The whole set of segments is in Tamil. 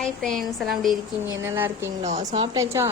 ஹாய் ஃப்ரெண்ட்ஸ் எல்லாம் எப்படி இருக்கீங்க? நல்லா இருக்கீங்களோ? சாப்பிட்டாச்சா?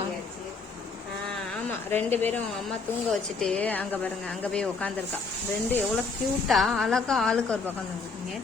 ஆ, ரெண்டு பேரும் அம்மா தூங்க வச்சுட்டு அங்கே பாருங்க அங்கே போய் உட்காந்துருக்கா ரெண்டு எவ்வளோ க்யூட்டாக அழகா ஆளுக்கு ஒரு பக்கம் தூங்குதுங்க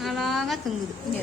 அழகாக அழகா தூங்குது. இங்கே.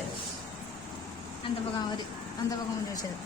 அந்த பக்கம் அவரு அந்த பக்கம் கொஞ்சம் வச்சது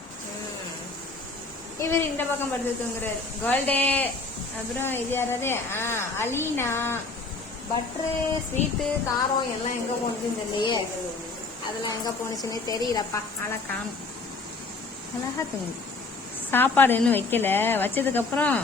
இவர் இந்த பக்கம் படுத்து தூங்குறாரு. கோல்டே அப்புறம் இது யாராவது ஆ அலீனா. பட்ரு ஸ்வீட்டு காரம் எல்லாம் எங்கே போனதுன்னு தெரியலையே. அதெல்லாம் எங்கே போணுச்சுன்னே தெரியலப்பா. ஆனால் காணும். அழகா தூங்குது சாப்பாடு இன்னும் வைக்கல. வச்சதுக்கப்புறம்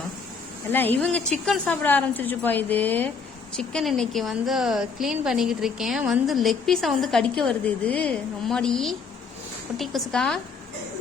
எல்லாம் இவங்க சிக்கன் சாப்பிட ஆரம்பிச்சிருச்சுப்பா இது. சிக்கன் இன்னைக்கு வந்து க்ளீன் பண்ணிக்கிட்டு இருக்கேன். வந்து லெக் பீஸை வந்து கடிக்க வருது இது. அம்மாடி. குட்டி குசுக்கா.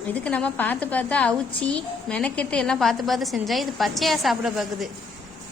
இதுக்கு நம்ம பார்த்து பார்த்து அவுச்சி மெனக்கெட்டு எல்லாம் பார்த்து பார்த்து செஞ்சால் இது பச்சையாக சாப்பிட பார்க்குது.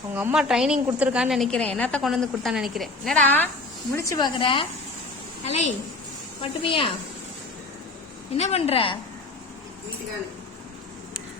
உங்கள் அம்மா ட்ரைனிங் கொடுத்துருக்கான்னு நினைக்கிறேன். என்னத்த கொண்டு வந்து கொடுத்தான்னு நினைக்கிறேன். என்னடா? முடிச்சு பார்க்குற? அலை. பட்டுப்பியா என்ன பண்ற?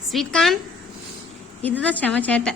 ஸ்வீட் கார்ன் இதுதான் செம சேட்டை.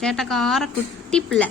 சேட்டைக்கார குட்டி பிள்ளை.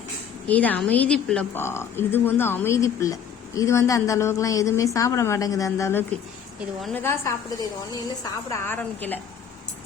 இது அமைதி பிள்ளைப்பா. இது வந்து அமைதி பிள்ளை. இது வந்து அந்த அளவுக்குலாம் எதுவுமே சாப்பிட மாட்டேங்குது அந்த அளவுக்கு. இது ஒன்று தான் சாப்பிடுது. இது ஒன்று இன்னும் சாப்பிட ஆரம்பிக்கல.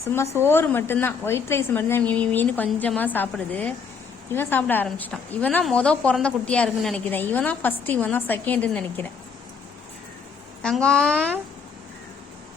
சும்மா சோறு மட்டும்தான். ஒயிட் ரைஸ் மட்டும்தான் மீன் கொஞ்சமாக சாப்பிடுது. இவன் சாப்பிட ஆரம்பிச்சிட்டான். இவன் தான் மொதல் பிறந்த குட்டியா இருக்குன்னு நினைக்கிறேன். இவன் தான் ஃபர்ஸ்ட் இவன் தான் செகண்டுன்னு நினைக்கிறேன். தங்கம்.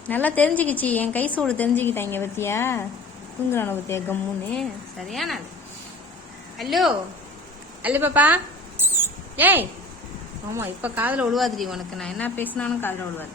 நல்லா தெரிஞ்சுக்கிச்சு. என் கை சூடு தெரிஞ்சுக்கிட்டாங்க பத்தியா? தூங்குறான பத்தியா கம்முன்னு? சரியான அது ஹலோ? ஹலோ பாப்பா. ஏய்! ஆமா இப்ப காதில் விழுவாதுடி உனக்கு. நான் என்ன பேசினாலும் காதில் விழுவாது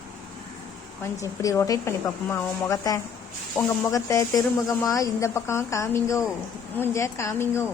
கொஞ்சம் இப்படி ரொட்டேட் பண்ணி பார்ப்போமா உன் முகத்தை? உங்க முகத்தை திருமுகமா இந்த பக்கம் காமிங்கோ. மூஞ்ச காமிங்கோ.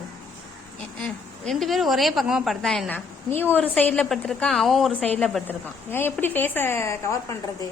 ரெண்டு பேரும் ஒரே பக்கமா படுத்தா என்ன? நீ ஒரு சைடுல படுத்திருக்கான் அவன் ஒரு சைடுல படுத்திருக்கான். ஏன் எப்படி ஃபேஸ கவர் பண்றது?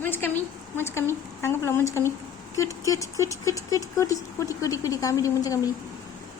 மூஞ்சி கம்மி மூஞ்சி கம்மி தங்கப்பிள்ள மூஞ்சி கம்மி cute cute cute cute cute கூட்டி கூட்டி கூட்டி. கூட்டி காமிடி மூஞ்சி கம்மி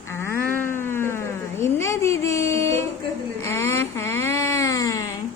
ஆ, என்னது இது.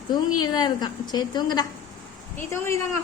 தூங்கிட்டு தான் இருக்கான். சரி தூங்குடா. நீ தூங்குடி தாங்க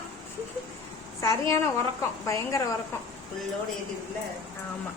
சரியான உறக்கம் பயங்கர உறக்கம். புல்லோட ஏறிடுல ஆமா.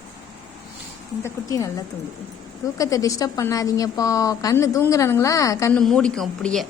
இந்த குட்டி நல்லா தூங்குது தூக்கத்தை டிஸ்டர்ப் பண்ணாதீங்கப்பா. கண்ணு தூங்குறானுங்களா? கண்ணு மூடிக்கும் அப்படியே.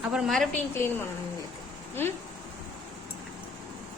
அப்புறம் மறுபடியும் க்ளீன் பண்ணணும் உங்களுக்கு ம்?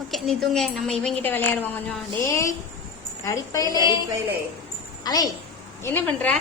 ஓகே நீ தூங்க. நம்ம இவங்கிட்ட விளையாடுவோம் கொஞ்சம். டேய் அடிப்பையிலே பையிலே அலை என்ன பண்ற?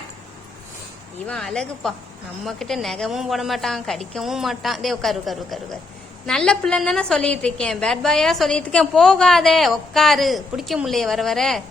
இவன் அழகுப்பா. நம்ம கிட்ட நெகவும் போட மாட்டான் கடிக்கவும் மாட்டான். டே உட்காரு உட்காரு உட்காரு உட்காரு. நல்ல பிள்ளைன்னு தானே சொல்லிட்டு இருக்கேன். பேட் பாயா சொல்லிட்டு இருக்கேன். போகாதே உட்காரு. பிடிக்க முடியல வர வர.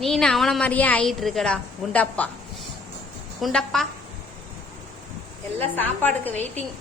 நீனு அவன மாதிரியே ஆயிட்டு இருக்கடா குண்டப்பா. குண்டப்பா. எல்லாம் சாப்பாடுக்கு வெயிட்டிங்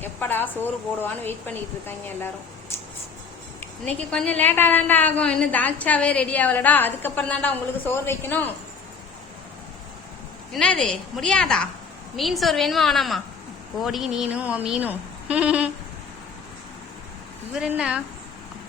எப்படா சோறு போடுவான்னு வெயிட் பண்ணிட்டு இருக்காங்க எல்லாரும். இன்னைக்கு கொஞ்சம் லேட்டா தான்டா ஆகும். இன்னும் தால்ச்சாவே ரெடி ஆகலடா. அதுக்கப்புறம் தான்டா உங்களுக்கு சோறு வைக்கணும். என்னது? முடியாதா? மீன் சோறு வேணுமா வேணாமா? கோடி நீனும் மீனும். இவர் என்ன?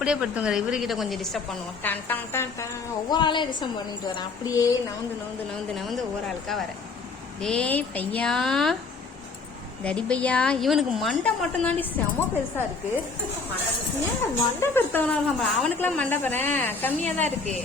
அப்படியே படுத்துங்கிற இவர்கிட்ட கொஞ்சம் டிஸ்டர்ப் பண்ணுவோம். டன் டன் டன் டன். ஒவ்வொரு ஆளே டிஸ்டர்ப் பண்ணிட்டு வரேன். அப்படியே நவுந்து நவுந்து நவுந்து நவுந்து ஒவ்வொரு ஆளுக்கா வரேன் டேய் பையா. தடி பையா. இவனுக்கு மண்டை மட்டும் தாண்டி செம பெருசா இருக்கு. ஏன் மண்டை பெருத்தவனா அவனுக்குலாம் மண்டை பெறேன் கம்மியா தான் இருக்கு.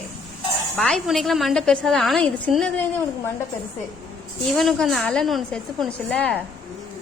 பாய் புனைக்கெல்லாம் மண்டை பெருசா தான். ஆனா இது சின்னதுலேருந்து இவனுக்கு மண்டை பெருசு. இவனுக்கு அந்த அலன் ஒன்று செத்து போனுச்சுல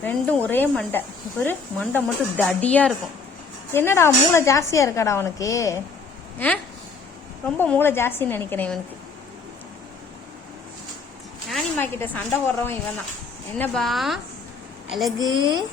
ரெண்டும் ஒரே மண்டை. ஒரு மண்டை மட்டும் தடியா இருக்கும். என்னடா மூளை ஜாஸ்தியா இருக்காடா அவனுக்கு? ஆ? ரொம்ப மூளை ஜாஸ்தின்னு நினைக்கிறேன் இவனுக்கு. ஞானிமா கிட்ட சண்டை போடுறவன் இவன் தான் என்னப்பா? அழகு.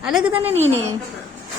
அழகு தானே நீனு?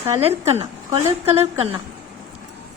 கலர் கண்ணா. கலர் கலர் கண்ணா.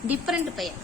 டிஃப்ரெண்ட் பையன்.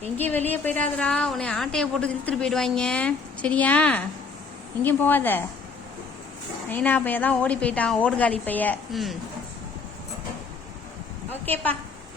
எங்கேயும் வெளியே போயிடாதடா. உன்னை ஆட்டையை போட்டு இழுத்துட்டு போயிடுவாங்க. சரியா? எங்கேயும் போகாத. நைனா பையன் தான் ஓடி போயிட்டான். ஓடுகாலி பையன். ம். ஓகேப்பா.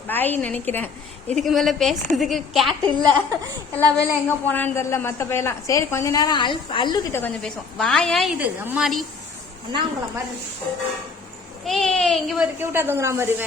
பாய் நினைக்கிறேன். இதுக்கு மேல பேசுறதுக்கு கேட் இல்ல. எல்லா பேரும் எங்க போனான்னு தெரியல மத்த பையெல்லாம் சரி கொஞ்ச நேரம் அல் அல்லு கிட்ட கொஞ்சம் பேசுவோம். வாயா இது? அம்மாடி. என்ன உங்கள மாதிரி. ஏ இங்க ஒரு கியூட்டா தூங்குறான் மாதிரி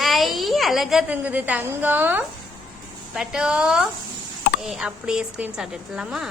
ஐ அழகா தூங்குது தங்கம். பட்டோ. ஏ அப்படியே ஸ்கிரீன்ஷாட் எடுத்துலாமா